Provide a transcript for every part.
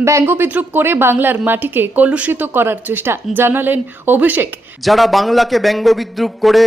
ব্যঙ্গ বিদ্রুপ করে বাংলার মাটিকে কলুষিত করার চেষ্টা জানালেন অভিষেক। যারা বাংলাকে ব্যঙ্গ বিদ্রুপ করে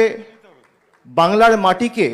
বাংলার মাটিকে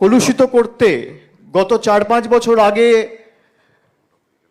কলুষিত করতে গত চার পাঁচ বছর আগে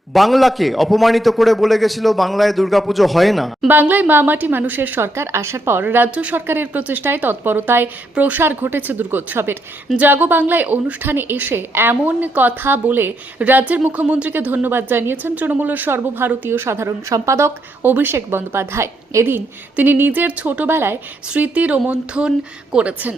বাংলাকে অপমানিত করে বলে গেছিল, বাংলায় দুর্গাপুজো হয় না। বাংলায় মা মাটি মানুষের সরকার আসার পর রাজ্য সরকারের প্রচেষ্টায় তৎপরতায় প্রসার ঘটেছে দুর্গোৎসবের। জাগো বাংলায় অনুষ্ঠানে এসে এমন কথা বলে রাজ্যের মুখ্যমন্ত্রীকে ধন্যবাদ জানিয়েছেন তৃণমূলের সর্বভারতীয় সাধারণ সম্পাদক অভিষেক বন্দ্যোপাধ্যায়। এদিন তিনি নিজের ছোটবেলায় স্মৃতি রোমন্থন করেছেন।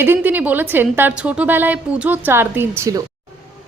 এদিন তিনি বলেছেন, তার ছোটবেলায় পুজো চার দিন ছিল।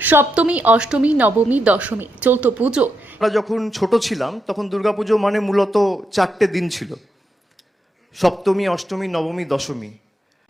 সপ্তমী অষ্টমী নবমী দশমী চলতো পুজো। আমরা যখন ছোট ছিলাম তখন দুর্গাপুজো মানে মূলত চারটে দিন ছিল। সপ্তমী অষ্টমী নবমী দশমী।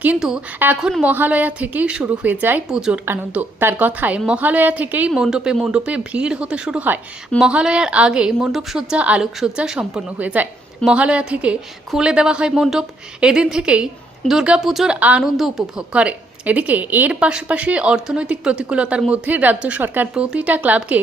কিন্তু এখন মহালয়া থেকেই শুরু হয়ে যায় পুজোর আনন্দ। তার কথায় মহালয়া থেকেই মণ্ডপে মণ্ডপে ভিড় হতে শুরু হয়। মহালয়ার আগে মণ্ডপসজ্জা আলোকসজ্জা সম্পন্ন হয়ে যায়। মহালয়া থেকে খুলে দেওয়া হয় মণ্ডপ। এদিন থেকেই দুর্গাপুজোর আনন্দ উপভোগ করে। এদিকে এর পাশাপাশি অর্থনৈতিক প্রতিকূলতার মধ্যে রাজ্য সরকার প্রতিটা ক্লাবকে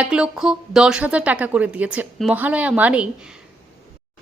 এক লক্ষ দশ হাজার টাকা করে দিয়েছে। মহালয়া মানেই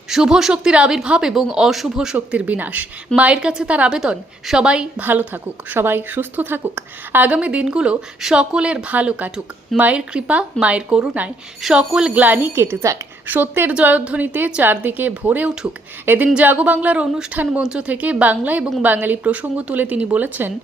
শুভ শক্তির আবির্ভাব এবং অশুভ শক্তির বিনাশ। মায়ের কাছে তার আবেদন। সবাই ভালো থাকুক, সবাই সুস্থ থাকুক। আগামী দিনগুলো সকলের ভালো কাটুক। মায়ের কৃপা, মায়ের করুণায় সকল গ্লানি কেটে যাক। সত্যের জয়ধ্বনিতে চারদিকে ভরে উঠুক। এদিন জাগো বাংলার অনুষ্ঠান মঞ্চ থেকে বাংলা এবং বাঙালি প্রসঙ্গ তুলে তিনি বলেছেন,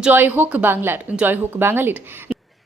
জয় হোক বাংলার, জয় হোক বাঙালির।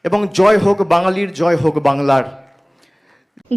এবং জয় হোক বাঙালির, জয় হোক বাংলার।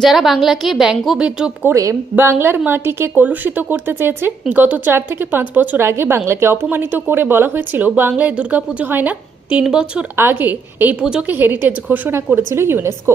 যারা বাংলাকে ব্যঙ্গ বিদ্রুপ করে বাংলার মাটিকে কলুষিত করতে চেয়েছে, গত চার থেকে পাঁচ বছর আগে বাংলাকে অপমানিত করে বলা হয়েছিল, বাংলায় দুর্গাপুজো হয় না। তিন বছর আগে এই পুজোকে হেরিটেজ ঘোষণা করেছিল ইউনেস্কো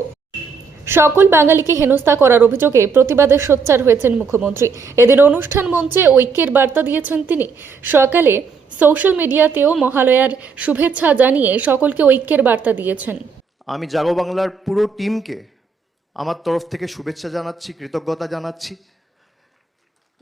সকল বাঙালিকে হেনস্থা করার অভিযোগে প্রতিবাদে সোচ্চার হয়েছেন মুখ্যমন্ত্রী। এদের অনুষ্ঠান মঞ্চে ঐক্যের বার্তা দিয়েছেন তিনি। সকালে সোশ্যাল মিডিয়াতেও মহালয়ার শুভেচ্ছা জানিয়ে সকলকে ঐক্যের বার্তা দিয়েছেন। আমি জাগো বাংলার পুরো টিমকে আমার তরফ থেকে শুভেচ্ছা জানাচ্ছি, কৃতজ্ঞতা জানাচ্ছি।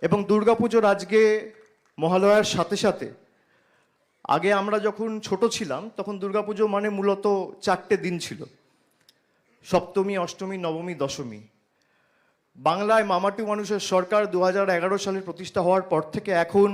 এবং দুর্গাপুজোর আজকে মহালয়ার সাথে সাথে আগে আমরা যখন ছোট ছিলাম, তখন দুর্গাপুজো মানে মূলত চারটে দিন ছিল। সপ্তমী, অষ্টমী, নবমী, দশমী। বাংলায় মামাটি মানুষের সরকার দু হাজার এগারো সালে প্রতিষ্ঠা হওয়ার পর থেকে এখন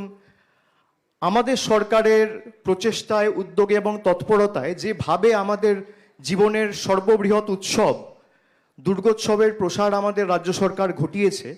আমাদের সরকারের প্রচেষ্টায়, উদ্যোগে এবং তৎপরতায় যেভাবে আমাদের জীবনের সর্ববৃহৎ উৎসব দুর্গোৎসবের প্রসার আমাদের রাজ্য সরকার ঘটিয়েছে।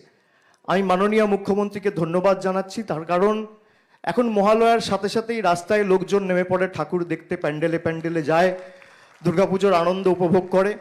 আমি মাননীয় মুখ্যমন্ত্রীকে ধন্যবাদ জানাচ্ছি, তার কারণ এখন মহালয়ার সাথে সাথেই রাস্তায় লোকজন নেমে পড়ে, ঠাকুর দেখতে প্যান্ডেলে প্যান্ডেলে যায়, দুর্গাপুজোর আনন্দ উপভোগ করে।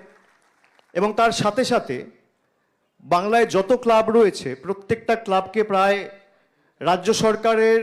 এবং তার সাথে সাথে বাংলায় যত ক্লাব রয়েছে, প্রত্যেকটা ক্লাবকে প্রায় রাজ্য সরকারের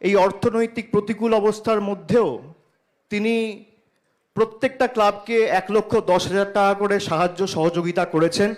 এই অর্থনৈতিক প্রতিকূল অবস্থার মধ্যেও তিনি প্রত্যেকটা ক্লাবকে এক লক্ষ দশ হাজার টাকা করে সাহায্য সহযোগিতা করেছেন।